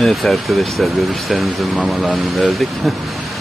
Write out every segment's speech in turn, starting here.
Evet arkadaşlar bebişlerimizin mamalarını verdik.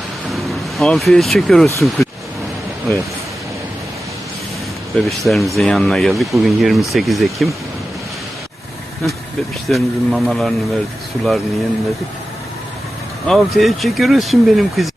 Afiyet olsun. kuz- Evet. Bebişlerimizin yanına geldik. Bugün 28 Ekim. Bebişlerimizin mamalarını verdik. Sularını yeniledik. Afiyet şeker olsun benim kızım.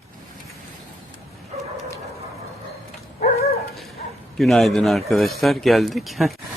Günaydın arkadaşlar. Geldik.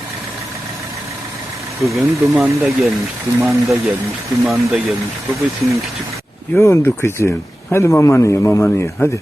Bugün dumanda gelmiş, dumanda gelmiş, dumanda gelmiş. Babasının küçük. Yoğundu kızım. Hadi mamanı ye, mamanı ye. Hadi.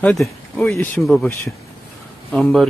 Hadi. O işin babası. Ambar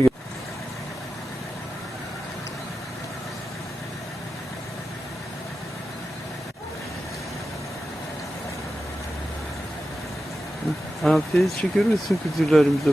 Afiyet şeker olsun kuzularımıza.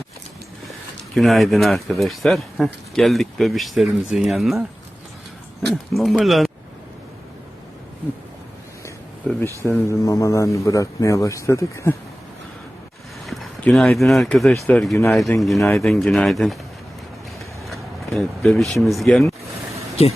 Günaydın arkadaşlar. Heh, geldik bebişlerimizin yanına. Mamalar. Bebişlerimizin mamalarını bırakmaya başladık. günaydın arkadaşlar. Günaydın, günaydın, günaydın. Evet, bebişimiz gelmiş. Gel.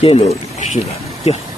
Gel oğlum şuraya.